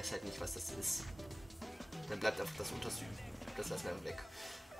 weiß halt nicht, was das ist. Dann bleibt einfach das unterste. Das lassen wir weg.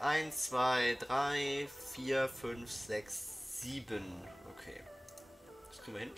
1, 2, 3, 4, 5, 6, 7. Okay. Das kriegen wir hin.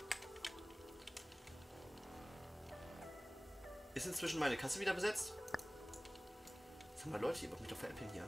Ist inzwischen meine Kasse wieder besetzt? Sag mal Leute, ihr macht mich doch veräppeln hier.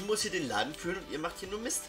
Ich muss hier den Laden führen und ihr macht hier nur Mist.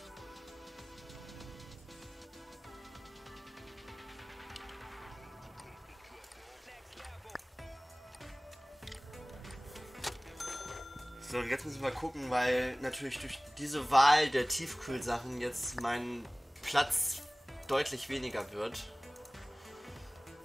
So, und jetzt müssen wir gucken, weil natürlich durch diese Wahl der Tiefkühlsachen jetzt mein Platz deutlich weniger wird.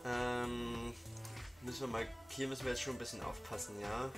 Ähm, müssen wir mal, hier müssen wir jetzt schon ein bisschen aufpassen, ja.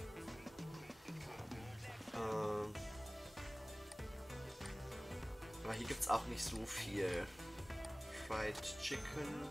Ähm, aber hier gibt es auch nicht so viel. Fried Chicken,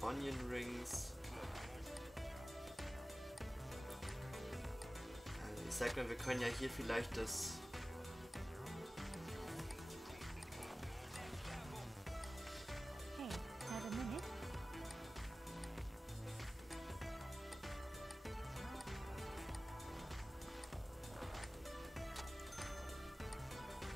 Onion Rings. Also ich sag mal, wir können ja hier vielleicht das.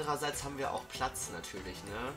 Andererseits haben wir auch Platz natürlich, ne?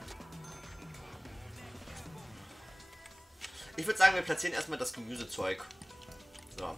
Ich würde sagen, wir platzieren erstmal das Gemüsezeug. So. Äh,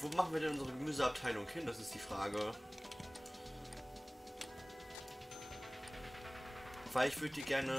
wo machen wir denn unsere Gemüseabteilung hin? Das ist die Frage. Weil ich würde die gerne.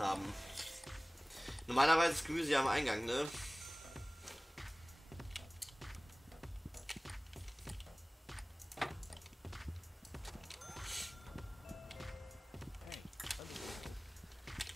Haben? Normalerweise ist Gemüse ja am Eingang, ne?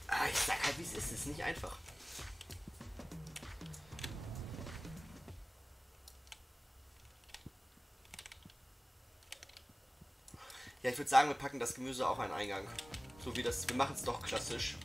Ah, ich sag halt, wie es ist. Es ist nicht einfach. Ja, ich würde sagen, wir packen das Gemüse auch einen Eingang. So wie das. Wir machen es doch klassisch.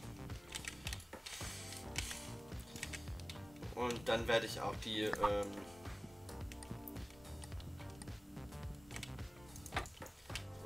Und dann werde ich auch die. Ähm,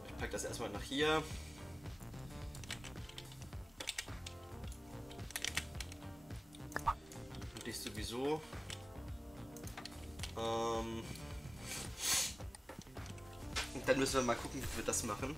ich packe das erstmal nach hier. Und dich sowieso. Ähm, und dann müssen wir mal gucken, wie wir das machen.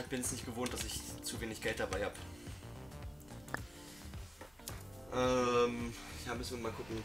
Ich bin es nicht gewohnt, dass ich zu wenig Geld dabei habe. Ähm, ja, müssen wir mal gucken.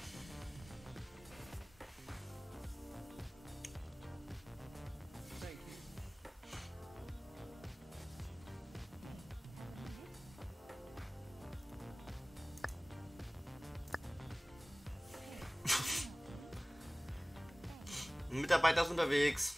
Mitarbeiter ist unterwegs.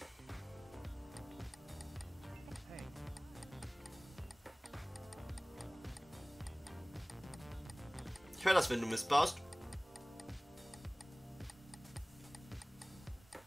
Ich höre das, wenn du Mist baust.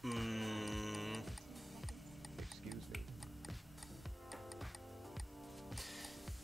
Me.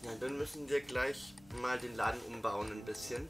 Ja, dann müssen wir gleich mal den Laden umbauen ein bisschen.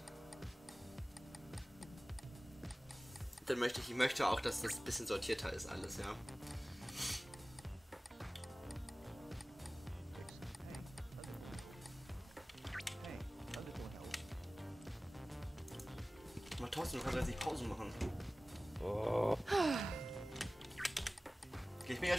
Dann möchte ich, ich möchte auch, dass das ein bisschen sortierter ist alles, ja.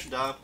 Schon da.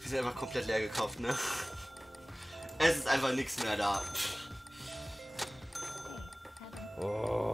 Wir sind einfach komplett leer gekauft, ne? Es ist einfach nichts mehr da. Oh.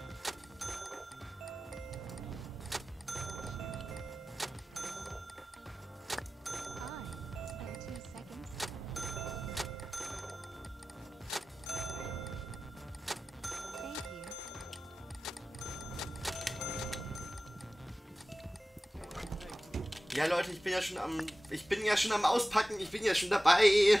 Ja, Leute, ich bin ja schon am. Ich bin ja schon am Auspacken, ich bin ja schon dabei.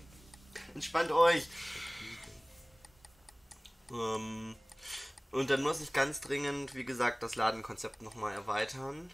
Entspannt euch. Ähm, und dann muss ich ganz dringend, wie gesagt, das Ladenkonzept nochmal erweitern.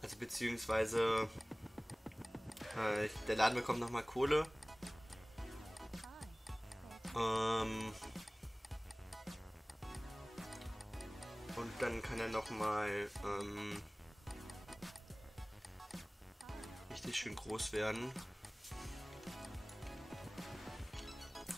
Also beziehungsweise äh, der Laden bekommt nochmal Kohle. Ähm, und dann kann er nochmal ähm, richtig schön groß werden.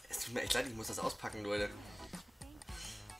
Es tut mir echt leid, ich muss das auspacken, Leute.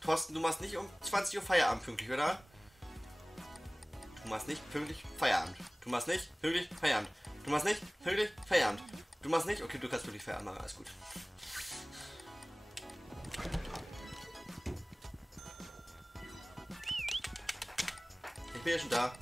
Thorsten, du machst nicht um 20 Uhr Feierabend pünktlich, oder? Du machst nicht pünktlich Feierabend. Du machst nicht pünktlich Feierabend. Du machst nicht pünktlich Feierabend. Du machst nicht? Okay, du kannst pünktlich Feierabend machen, alles gut. Bin ja schon da.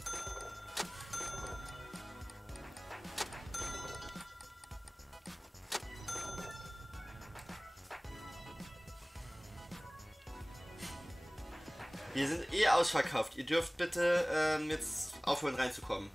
Wir sind eh ausverkauft. Ihr dürft bitte ähm, jetzt aufhören reinzukommen.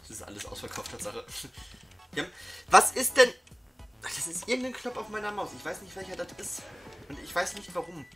Das ist alles ausverkauft, Tatsache. Was ist denn... Ist irgendein Knopf auf meiner Maus. Ich weiß nicht, welcher das ist. Und ich weiß nicht, warum.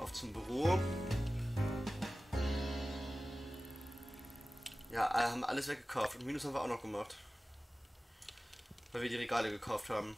Auf zum Büro. Ja, äh, haben alles weggekauft. Und Minus haben wir auch noch gemacht. Weil wir die Regale gekauft haben.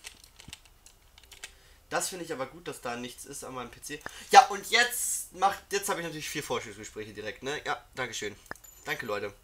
Das finde ich aber gut, dass da nichts ist an meinem PC. Ja, und jetzt macht. Jetzt habe ich natürlich vier Vorstellungsgespräche direkt, ne? Ja, Dankeschön. Danke, Leute.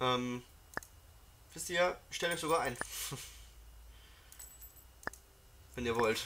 Ähm. Wisst ihr, stellt euch sogar ein. Wenn ihr wollt.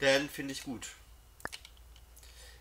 Denn finde ich gut.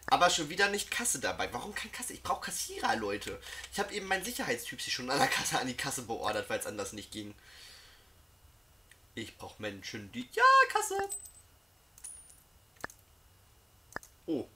Aber schon wieder nicht Kasse dabei. Warum kein Kasse? Ich brauche Kassierer, Leute. Ich habe eben meinen Sicherheitstyp sich schon an der Kasse an die Kasse beordert, weil es anders nicht ging. Ich brauche Menschen, die. Ja, Kasse! Oh.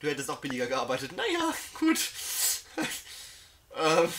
Du hättest auch billiger gearbeitet. Naja, gut. ähm.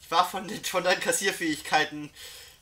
Ich war von, den, von deinen Kassierfähigkeiten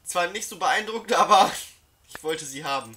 zwar nicht so beeindruckt, aber ich wollte sie haben.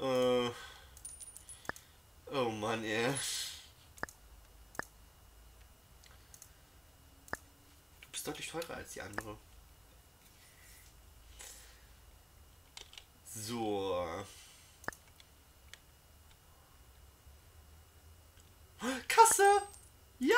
Äh. Oh Mann, ey. Du bist deutlich teurer als die andere. So. Kasse! Ja!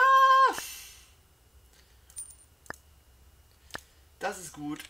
Das ist gut.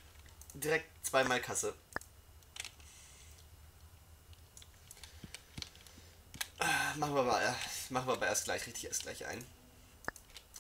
Direkt zweimal Kasse. Ah, Machen wir, aber, machen wir aber erst gleich, richtig erst gleich ein.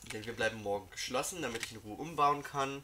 Denn wir bleiben morgen geschlossen, damit ich in Ruhe umbauen kann.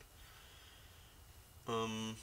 Ähm,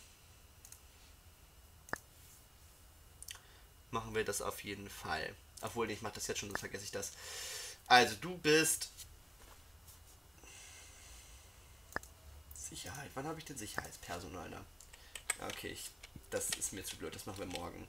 machen wir das auf jeden Fall. Obwohl, ich mache das jetzt schon, sonst vergesse ich das. Also, du bist... Sicherheit. Wann habe ich denn Sicherheitspersonal da? Okay, ich, das ist mir zu blöd. Das machen wir morgen.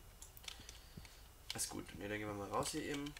Ist gut. Ne, dann gehen wir mal raus hier eben.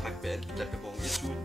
Tag beendet. Bleibt mir morgen zu.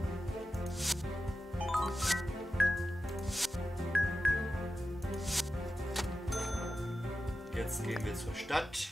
Jetzt gehen wir zur Stadt.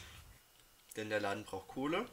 Denn der Laden braucht Kohle.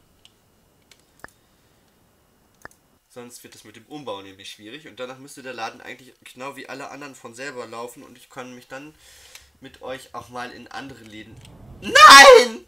Sonst wird das mit dem Umbau nämlich schwierig und danach müsste der Laden eigentlich genau wie alle anderen von selber laufen und ich kann mich dann mit euch auch mal in andere Läden. Nein!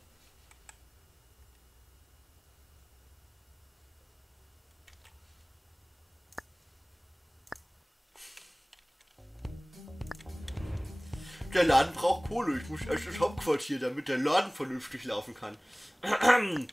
Der Laden braucht Kohle. Ich muss erst ins Hauptquartier, damit der Laden vernünftig laufen kann.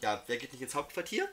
ja, wer geht nicht ins Hauptquartier?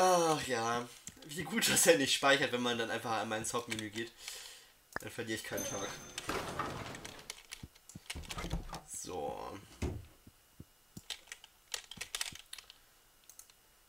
Ach ja, wie gut, dass er nicht speichert, wenn man dann einfach einmal ins Hauptmenü geht. Dann verliere ich keinen Tag. So.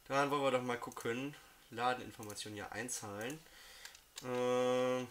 Dann wollen wir doch mal gucken. Ladeninformationen ja einzahlen. Äh,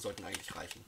sollten eigentlich reichen.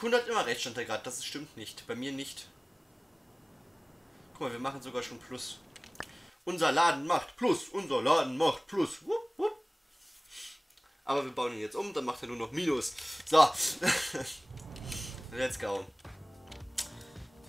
Kunde hat immer recht, stand da gerade. Das stimmt nicht. Bei mir nicht. Guck mal, wir machen sogar schon Plus. Unser Laden macht Plus. Unser Laden macht Plus. Wupp, wupp. Aber wir bauen ihn jetzt um, dann macht er nur noch Minus. So. Let's go.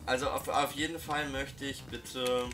Also auf, auf jeden Fall möchte ich bitte...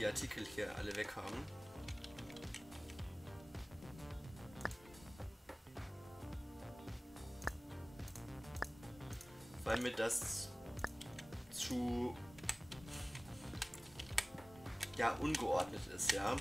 die Artikel hier alle weg haben. Weil mir das zu ja ungeordnet ist, ja.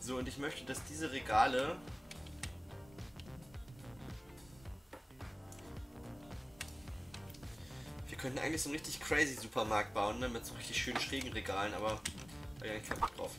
So, und ich möchte, dass diese Regale könnten eigentlich so einen richtig crazy Supermarkt bauen, ne? Mit so richtig schönen schrägen Regalen, aber da eigentlich keinen Bock drauf.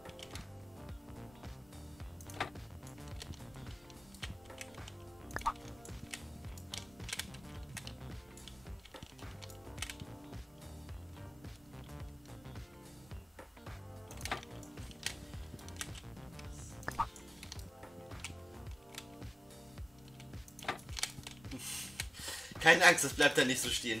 Keine Angst, das bleibt da nicht so stehen.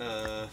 Äh.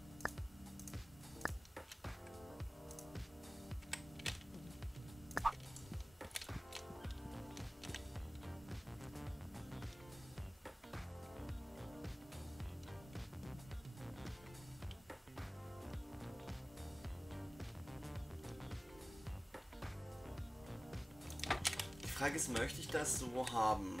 Frage ist, möchte ich das so haben?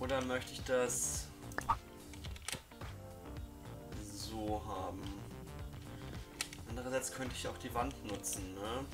Oder möchte ich das so haben? Andererseits könnte ich auch die Wand nutzen, ne?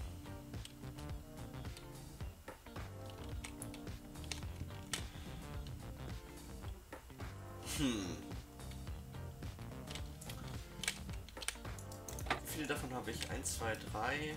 Hm. Wie viele davon habe ich? 1, 2, 3,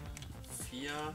4.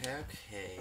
Okay, okay,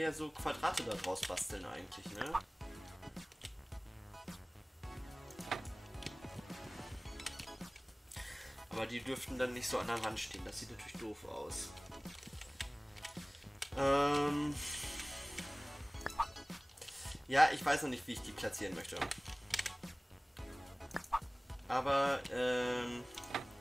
ja so Quadrate da draus basteln eigentlich, ne? Aber die dürften dann nicht so an der Wand stehen. Das sieht natürlich doof aus. Ähm ja, ich weiß noch nicht, wie ich die platzieren möchte. Aber ähm,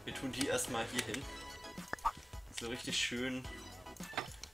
wir tun die erstmal hier hin. So richtig schön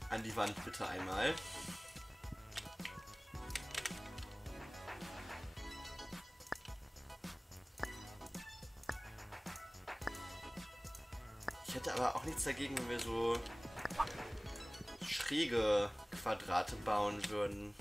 an die Wand bitte einmal. Nichts dagegen, wenn wir so schräge Quadrate bauen würden.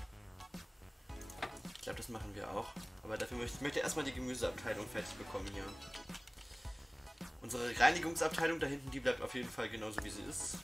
Ich glaube, das machen wir auch. Aber dafür möchte ich möchte erstmal die Gemüseabteilung fertig bekommen hier. Unsere Reinigungsabteilung da hinten, die bleibt auf jeden Fall genauso wie sie ist.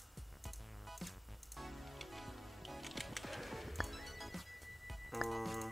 Äh,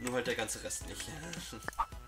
nur halt der ganze Rest nicht.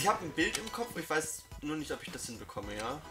Also ich habe ein Bild im Kopf, ich weiß nur nicht, ob ich das hinbekomme, ja.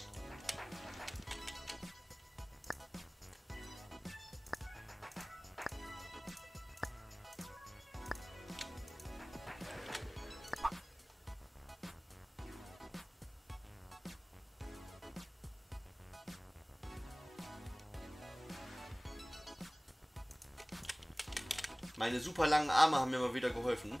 Meine super langen Arme haben mir mal wieder geholfen.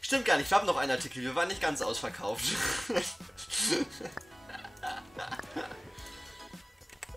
Stimmt gar nicht, ich habe noch einen Artikel, wir waren nicht ganz ausverkauft.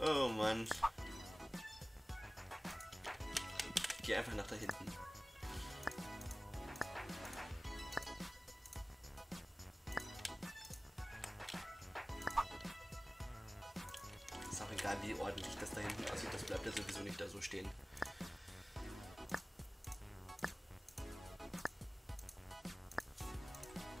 oh Mann.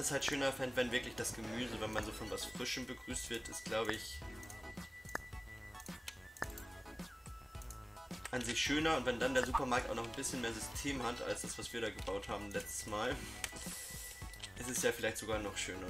Das halt schöner fände, wenn wirklich das Gemüse, wenn man so von was Frischem begrüßt wird, ist, glaube ich, an sich schöner. Und wenn dann der Supermarkt auch noch ein bisschen mehr System hat, als das, was wir da gebaut haben letztes Mal, ist es ja vielleicht sogar noch schöner.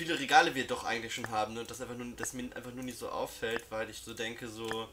Viele Regale wir doch eigentlich schon haben, ne? Und das einfach nur, das mir einfach nur nicht so auffällt, weil ich so denke, so.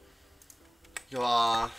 Ja.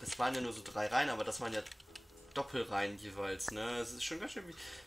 Das waren ja nur so drei Reihen, aber das waren ja Doppelreihen jeweils, ne? Es ist schon ganz schön.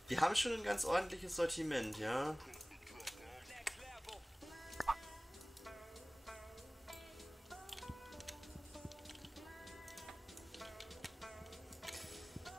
Wir haben schon ein ganz ordentliches Sortiment, ja.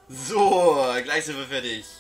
So, gleich sind wir fertig.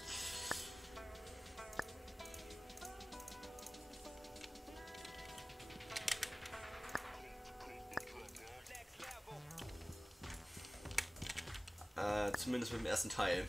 Zumindest mit dem ersten Teil.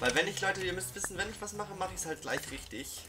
Weil wenn ich, Leute, ihr müsst wissen, wenn ich was mache, mache ich es halt gleich richtig.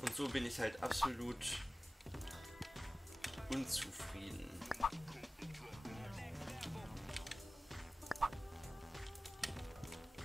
Und so bin ich halt absolut unzufrieden.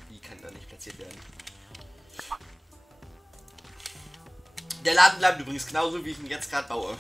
Wie kann da nicht platziert werden? Der Laden bleibt übrigens genauso, wie ich ihn jetzt gerade baue.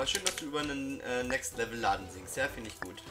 Aber schön, dass du über einen äh, Next Level Laden singst. Ja, finde ich gut.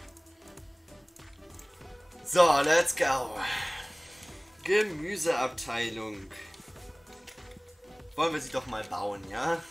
So, let's go. Gemüseabteilung. Wollen wir sie doch mal bauen, ja?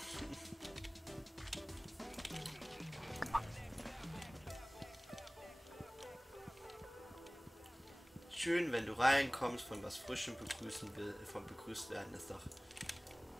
Schön, wenn du reinkommst, von was Frischem begrüßen will, von begrüßt werden ist doch,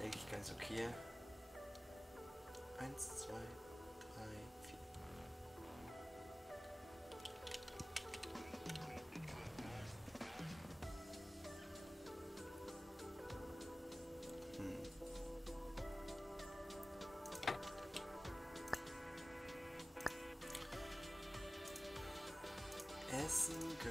denke ich, ganz okay. Eins, zwei, drei.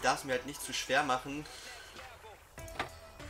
Ich darf es mir halt nicht zu schwer machen,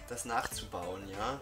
das nachzubauen, ja.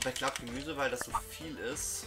Aber ich glaube Gemüse, weil das so viel ist.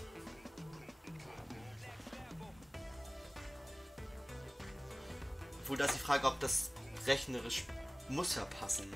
Obwohl, da ist die Frage, ob das rechnerisch muss ja passen.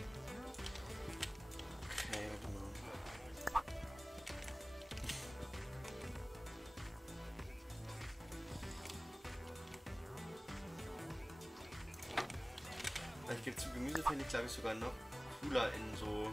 Ich sogar noch cooler in so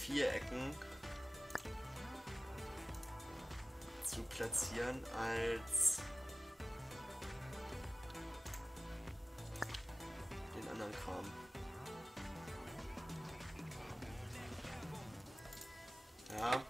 Vierecken zu platzieren als den anderen Kram. Ja.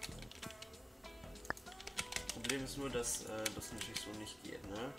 Problem ist nur, dass äh, das natürlich so nicht geht, ne?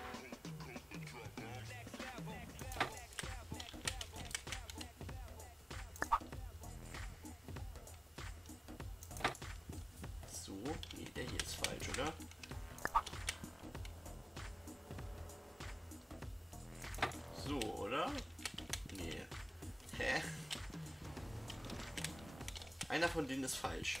Einer von denen ist falsch.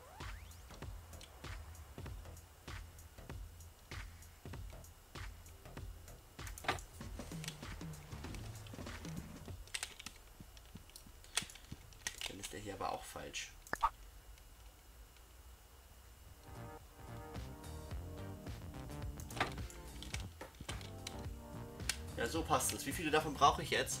Ja, so passt es. Wie viele davon brauche ich jetzt?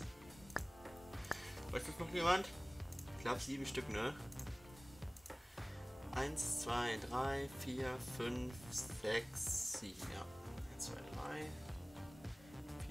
Weiß das noch jemand? Ich glaube sieben Stück, ne? Eins, zwei, drei, vier, fünf, sechs, sieben, ja. Eins, zwei, drei,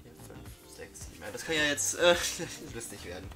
vier, fünf, sechs, sieben. Ja, das kann ja jetzt äh, lustig werden.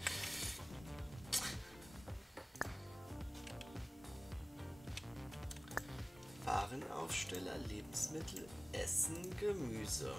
Warenaufsteller, Lebensmittel, Essen, Gemüse.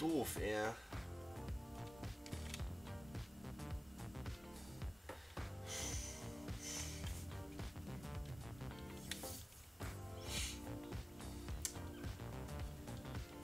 Doof, ey.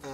Äh,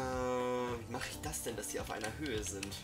wie mache ich das denn, dass die auf einer Höhe sind?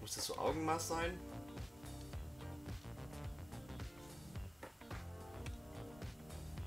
Muss das so Augenmaß sein?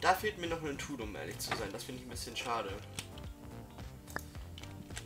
Da fehlt mir noch ein Tool, um ehrlich zu sein. Das finde ich ein bisschen schade.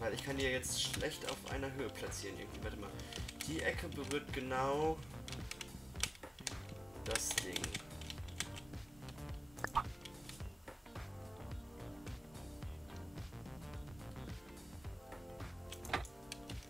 Weil ich kann die ja jetzt schlecht auf einer Höhe platzieren. Irgendwie, warte mal. Die Ecke berührt genau das Ding.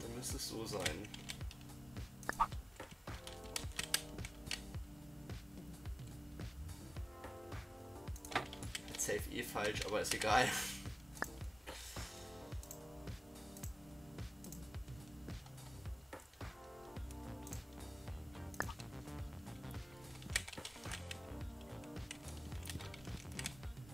Dann müsste es so sein. Safe eh falsch, aber ist egal.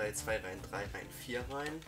Reihe, zwei Reihen, drei Reihen, vier Reihen.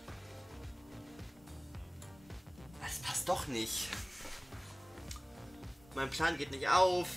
Das passt doch nicht. Mein Plan geht nicht auf.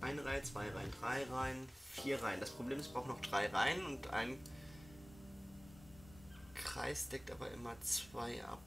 Eine Reihe, zwei Reihen, drei Reihen, vier Reihen. Das Problem ist, ich brauche noch drei Reihen und ein Kreis deckt aber immer zwei ab.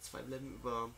Zwei bleiben über.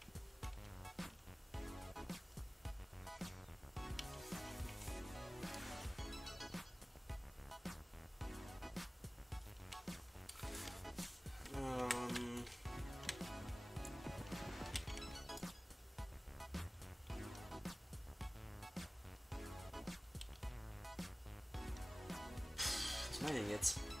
Was meine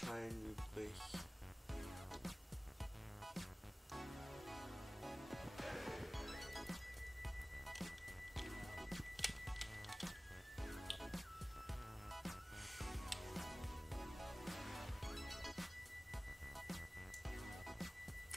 Teilen übrig.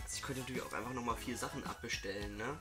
Also Ich könnte natürlich auch einfach nochmal vier Sachen abbestellen, ne?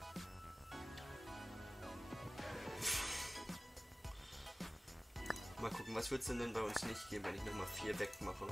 Mal gucken, was wird es denn, denn bei uns nicht geben, wenn ich nochmal vier wegmache?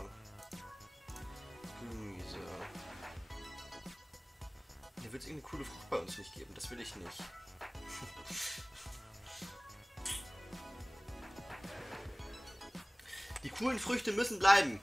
Wird es irgendeine coole Frucht bei uns nicht geben, das will ich nicht. Die coolen Früchte müssen bleiben.